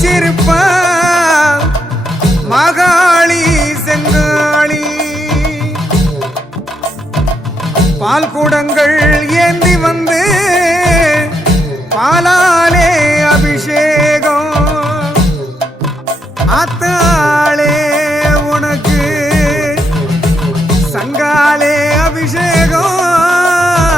வச்சிருப்பா மகாளி செங்காளி. பால் கூடங்கள் ஏந்தி வந்து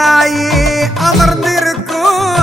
எந்தாயே அமர்ந்திருக்கும்.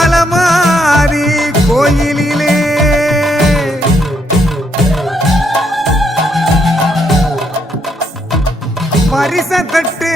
அலமாரி கோயிலிலே. பரிசத்தட்டு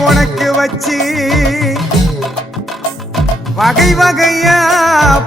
உனக்கு வச்சு வகை வகையா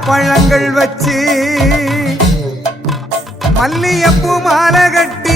பழங்கள் வச்சு மல்லியப்பூ மாலை கட்டி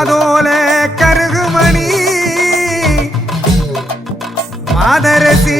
காதோல கருகுமணி. மாதரசி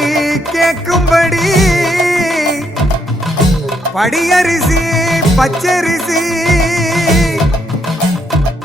கேட்கும்படி படியரிசி பச்சரிசி.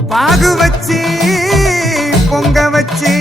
பாகு வச்சு பொங்க வச்சு.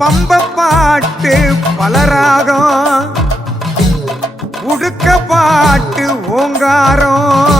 பம்ப பாட்டு பலராகம். உடுக்க பாட்டு ஓங்காரம்.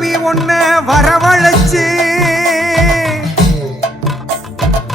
உத்தமி ஒன்ன வரவழைச்சு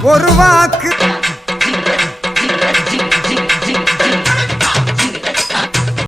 ஒரு வாக்கு